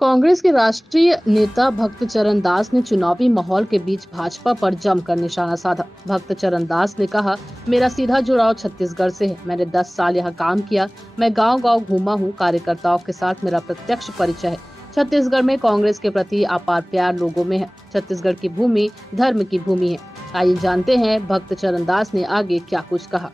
कांग्रेस के राष्ट्रीय नेता भक्त चरण दास ने चुनावी माहौल के बीच भाजपा पर जमकर निशाना साधा। भक्त चरण दास ने कहा, मेरा सीधा जुड़ाव छत्तीसगढ़ से है। मैंने 10 साल यहाँ काम किया। मैं गांव-गांव घूमा हूँ। कार्यकर्ताओं के साथ मेरा प्रत्यक्ष परिचय है। छत्तीसगढ़ में कांग्रेस के प्रति अपार प्यार लोगों में है। छत्तीसगढ़ की भूमि धर्म की भूमि है। आइए जानते हैं भक्त चरण दास ने आगे क्या कुछ कहा।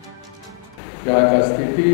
यहाँ का स्थिति?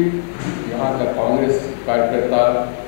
यहाँ का कांग्रेस कार्यकर्ता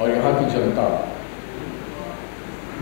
और यहाँ की जनता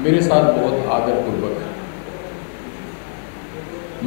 मेरे साथ बहुत आदरपूर्वक है।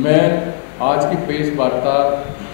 मैं आज की पेश वार्ता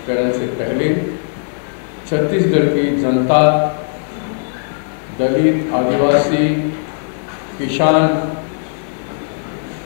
करने से पहले छत्तीसगढ़ की जनता, दलित, आदिवासी, किसान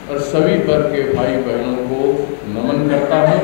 और सभी वर्ग के भाई बहनों को नमन करता हूँ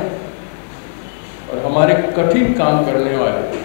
और हमारे कठिन काम करने वाले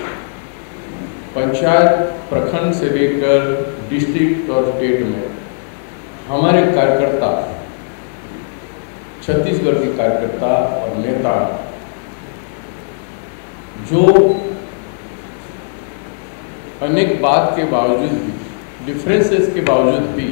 पंचायत प्रखंड से लेकर डिस्ट्रिक्ट और स्टेट में। हमारे कार्यकर्ता, छत्तीसगढ़ के कार्यकर्ता और नेता, जो अनेक बात के बावजूद भी डिफरेंसेस के बावजूद भी,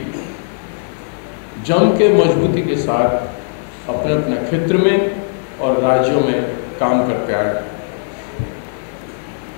जम के मजबूती के साथ अपने अपने क्षेत्र में और राज्यों में काम करते आए।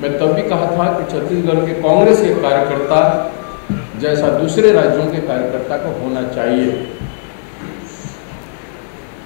मैं तब भी कहा था कि छत्तीसगढ़ के कांग्रेस के कार्यकर्ता जैसा दूसरे राज्यों के कार्यकर्ता को होना चाहिए।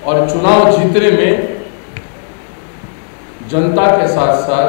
और चुनाव जीतने में जनता के साथ साथ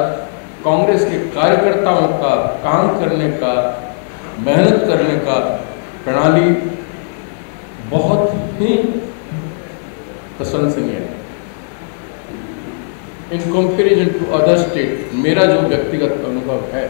कांग्रेस के कार्यकर्ताओं का काम करने का, मेहनत करने का प्रणाली बहुत ही प्रशंसनीय है। In comparison to other state मेरा जो व्यक्तिगत अनुभव है,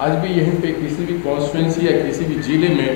आज भी यहीं पे किसी भी कॉन्स्टिट्यूंसी या किसी भी ज़िले में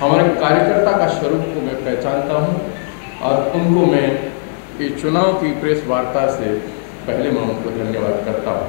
हमारे कार्यकर्ता का स्वरूप को मैं पहचानता हूँ और उनको मैं इस चुनाव की प्रेस वार्ता से पहले मैं उनको धन्यवाद करता हूँ।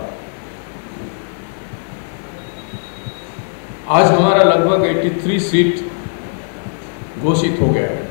आज हमारा लगभग 83 सीट घोषित हो गया है।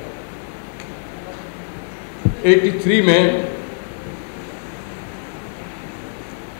83 में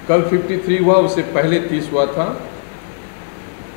कल 53 हुआ, उससे पहले 30 हुआ था।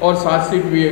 और सात सीट भी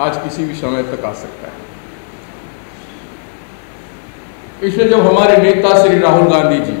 आज किसी भी समय तक आ सकता है। इसमें जब हमारे नेता श्री राहुल गांधी जी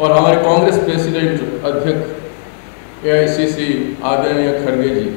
और हमारे कांग्रेस प्रेसिडेंट अध्यक्ष एआईसीसी आदरणीय खड़गे जी,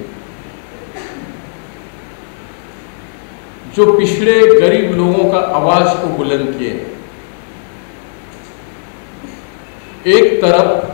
जो पिछड़े गरीब लोगों का आवाज़ को बुलंद किए एक तरफ़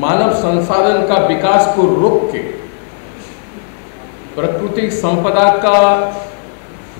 मानव संसाधन का विकास को रोक के प्राकृतिक संपदा का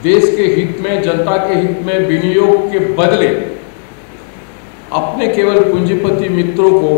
देश के हित में, जनता के हित में विनियोग के बदले अपने केवल पूंजीपति मित्रों को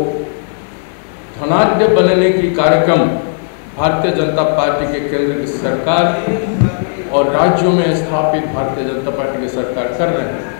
धनाढ़ बनने की कार्यक्रम भारतीय जनता पार्टी के केंद्र की सरकार और राज्यों में स्थापित भारतीय जनता पार्टी की सरकार कर रहे हैं।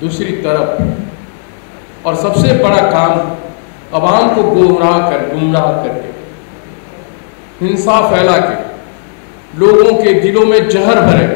दूसरी तरफ़। और सबसे बड़ा काम अवाम को गुमराह कर, गुमराह करके हिंसा फैला के, लोगों के दिलों में जहर भरे।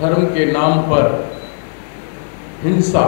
धर्म के नाम पर हिंसा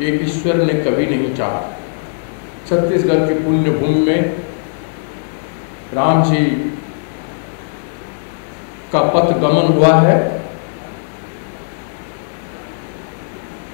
ये ईश्वर ने कभी नहीं चाहा। छत्तीसगढ़ की पुण्य भूमि में राम जी का पथ गमन हुआ है।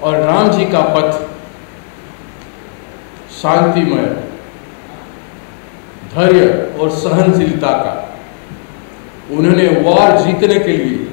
और राम जी का पथ शांतिमय, धैर्य और सहनशीलता का। उन्होंने वार जीतने के लिए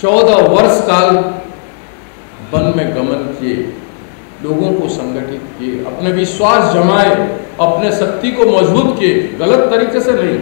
चौदह वर्ष काल वन में गमन किए, लोगों को संगठित किए, अपने विश्वास जमाए, अपने शक्ति को मज़बूत किए, गलत तरीके से नहीं।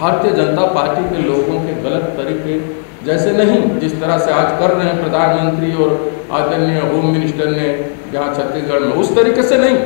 भारतीय जनता पार्टी के लोगों के गलत तरीके जैसे नहीं जिस तरह से आज कर रहे हैं प्रधानमंत्री और आदरणीय होम मिनिस्टर ने यहाँ छत्तीसगढ़ में, उस तरीके से नहीं।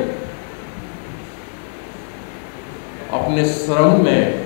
अपने श्रम में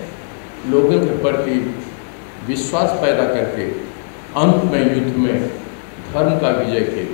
लोगों के प्रति विश्वास पैदा करके, अंत में, युद्ध में धर्म का विजय के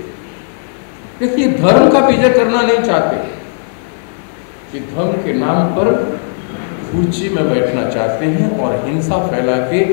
देखिए, धर्म का विजय करना नहीं चाहते। कि धर्म के नाम पर कुर्सी में बैठना चाहते हैं और हिंसा फैला के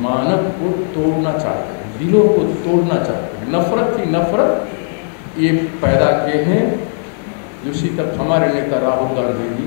मानव को तोड़ना चाहते हैं, दिलों को तोड़ना चाहते हैं। नफरत थी नफरत ये पैदा किए हैं। दूसरी तरफ़ हमारे नेता राहुल गांधी जी,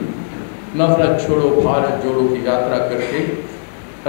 नफरत छोड़ो, भारत जोड़ो की यात्रा करके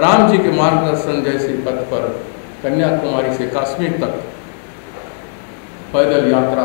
राम जी के मार्गदर्शन जैसे पथ पर कन्याकुमारी से कश्मीर तक पैदल यात्रा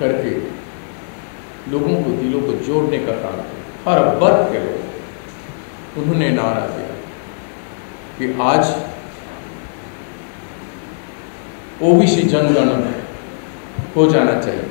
करके लोगों को, दिलों को जोड़ने का काम किया। हर वर्ग के लोग, उन्होंने नारा दिया कि आज ओबीसी जनगणना हो जाना चाहिए।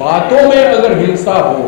बातों में अगर हिंसा हो,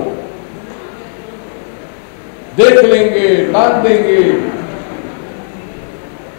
देख लेंगे डाल देंगे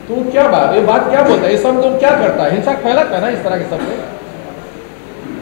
तो क्या बात ये बात क्या बोलता है? ये सब तो क्या करता है? हिंसा फैलाता है ना इस तरह के शब्द?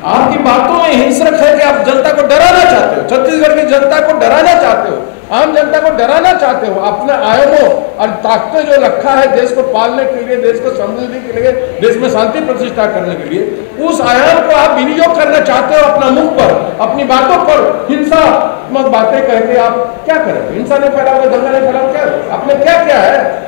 आपकी बातों में हिंसक है कि आप जनता को डराना चाहते हो। छत्तीसगढ़ की जनता को डराना चाहते हो। आम जनता को डराना चाहते हो। अपने आयमों और ताकतें जो रखा है देश को पालने के लिए, देश को समृद्धि के लिए, देश में शांति प्रतिष्ठा करने के लिए, उस आयाम को आप विनियोग करना चाहते हो अपना मुख पर, अपनी बातों पर। हिंसात्मक बातें कह के आप क्या करेंगे हिंसा नहीं फैलाओगे दंगा नहीं फैलाओगे, क्या? आपने क्या क्या है?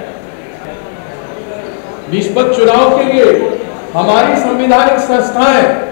निष्पक्ष चुनाव के लिए हमारी संविधानिक संस्थाएँ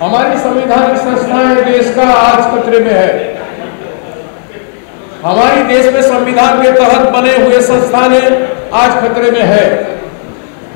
हमारी संवैधानिक संस्थाएँ देश का आज खतरे में है। हमारी देश में संविधान के तहत बने हुए संस्थान आज खतरे में है।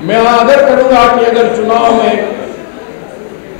मैं आदर करूँगा कि अगर चुनाव में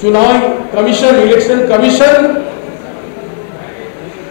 चुनाव कमीशन, इलेक्शन कमीशन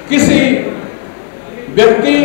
किसी व्यक्ति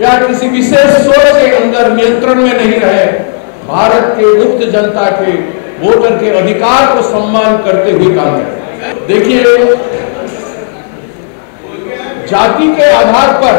या किसी विशेष सोच के अंदर नियंत्रण में नहीं रहे, भारत के मुक्त जनता के वोटर के अधिकार को सम्मान करते हुए काम करें देखिए, जाति के आधार पर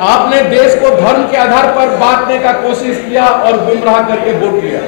आपने देश को धर्म के आधार पर बांटने का कोशिश किया और गुमराह करके वोट लिया।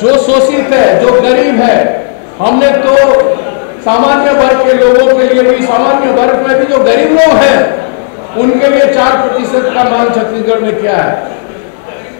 जो शोषित है, जो गरीब है, हमने तो सामान्य वर्ग के लोगों के लिए भी, सामान्य वर्ग में भी जो गरीब लोग हैं, उनके लिए चार प्रतिशत का मांग छत्तीसगढ़ में क्या है?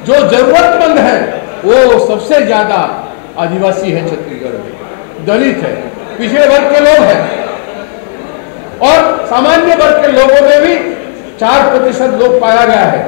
जो जरूरतमंद है वो सबसे ज़्यादा आदिवासी है छत्तीसगढ़ में। दलित है, पिछड़े वर्ग के लोग हैं। और सामान्य वर्ग के लोगों में भी चार प्रतिशत लोग पाया गया है।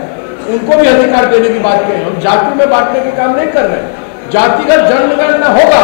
उनको भी अधिकार देने की बात करें हम जाति में बांटने के काम नहीं कर रहे जातिगत जनगणना होगा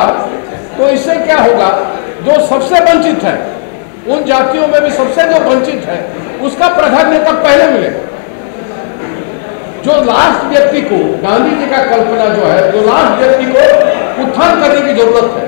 तो इससे क्या होगा? जो सबसे वंचित है, उन जातियों में भी सबसे जो वंचित है, उसका प्राधान्य तब पहले मिलेगा जो लास्ट व्यक्ति को गांधी जी का कल्पना जो है जो लास्ट व्यक्ति को उत्थान करने की ज़रूरत है।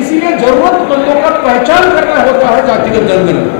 इसीलिए जरूरतमंदों का पहचान करना होता है जातिगत जनगणना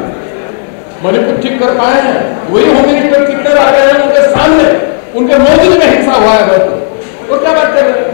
मणिपुर ठीक कर पाए हैं। वही होम मिनिस्टर कितने आ गए हैं उनके सामने उनके मौजूद में हिंसा हुआ है तो, तो क्या बात कर रहे हैं?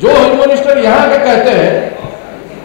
जो होम मिनिस्टर यहाँ के कहते हैं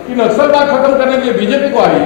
कि नक्सलवाद खत्म करने के लिए बीजेपी को आई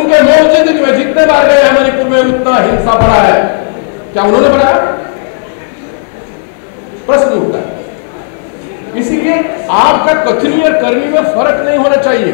उनके मौजूद में जितने बार गए हैं मणिपुर में उतना हिंसा बढ़ा है। क्या उन्होंने बढ़ाया? प्रश्न उठता है। इसीलिए आपका कथनी और करनी में फ़र्क नहीं होना चाहिए।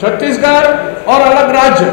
छत्तीसगढ़ और अलग राज्य,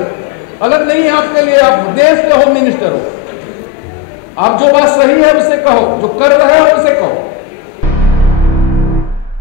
अलग नहीं है आपके लिए, आप देश के होम मिनिस्टर हो। आप जो बात सही है उसे कहो, जो कर रहे हो उसे कहो।